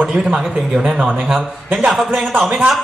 วันนี้ไม่ได้มาแค่เพลงเดียวแน่นอนนะครับยังอยากฟังเพลงกันต่อไหมครับ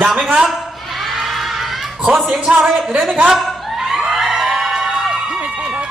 อยากไหมครับ ขอเสียงชาวไร่ได้ไหมครับ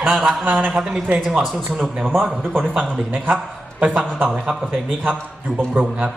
น่ารักมากนะครับจะมีเพลงจังหวะสนุกๆเนี่ยมามอบให้ทุกคนได้ฟังกันอีกนะครับ ไปฟังกันต่อเลยครับกับเพลงนี้ครับ อยู่บำรุงครับ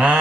อ่า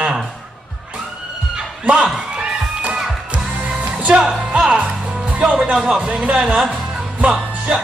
มาเชื่ออะโยกไปตามขอบเพลงกันได้นะ มาเชื่อ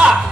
อะมา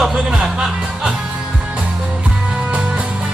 ตบมือกันหน่อยมาอะ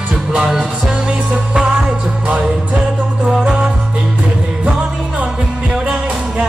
จะปล่อยเธอไม่สบายจะปล่อยเธอต้องตัวร้อนให้เดือดให้ร้อนให้นอนคนเดียวได้ยังไง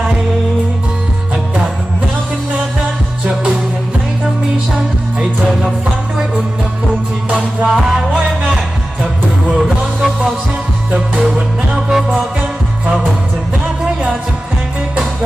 อากาศมันหนาวขนาดนั้นจะอุ่นแค่ไหนถ้ามีฉัน ให้เธอหลับฝันด้วยอุณหภูมิที่ผ่อนคลายโอ้ยแม่ถ้าเบื่อว่าร้อนก็บอกฉันถ้าเบื่อว่าหนาวก็บอกกันถ้าห่มจะหนาวถ้าอยากจะแพงไม่เป็นไร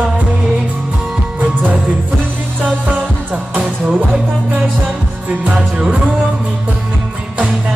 เมื่อเธอตื่นฟื้นขึ้นจากฝัน จับมือเธอไว้ข้างกายฉันตื่นมาจะรู้ว่ามีคนหนึ่งไม่ไปไหน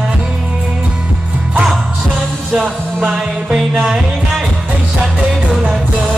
อ้าฉันจะไม่ไปไหนให้ให้ฉันได้ดูแลเธอ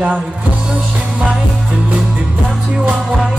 าวจะอยากให้พบแล้วใช่ไหมจะลืมดื่มน้ำที่วางไว้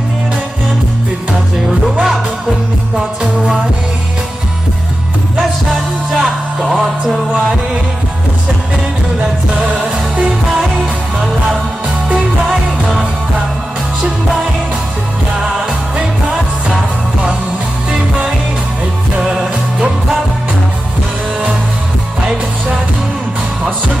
ข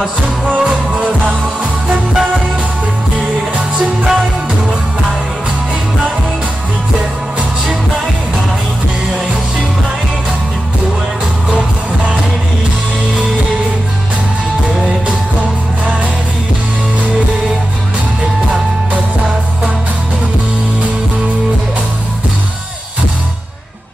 พอฉั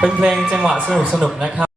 เป็นเพลงจังหวะสนุกๆนะครับ